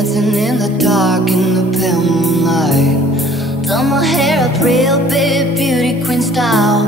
Dancing in the dark in the pale moonlight. Done my hair up real big, beauty queen style.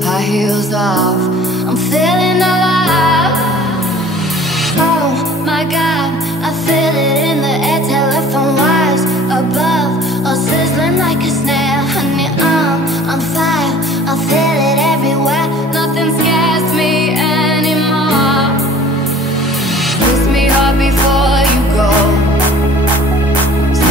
High heels off,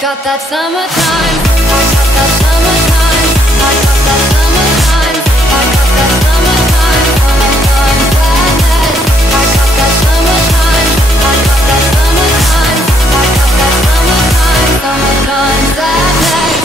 got that summertime. I got that summertime. I got that summertime. I got that summertime. Summertime sadness. I got that summertime. I got that summertime. I got that summertime. Summertime sadness.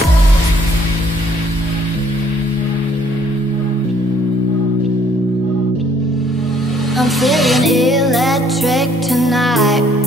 I'm feeling electric tonight.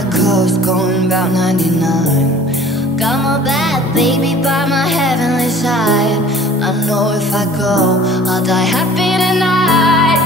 The coast, going about 99. Got my bad baby by my heavenly side. I know if I go, I'll die happy tonight.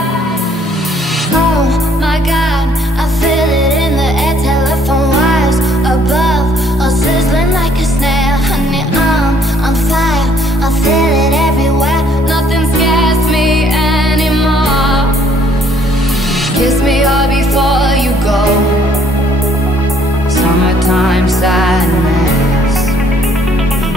Oh my god, I feel it in the air, telephone wires above, all sizzling like a snare. Honey, I'm on fire, I feel it everywhere.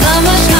Got that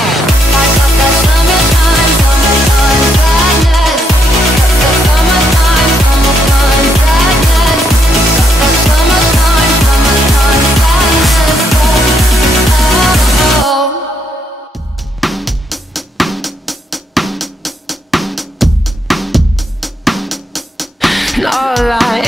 Lie,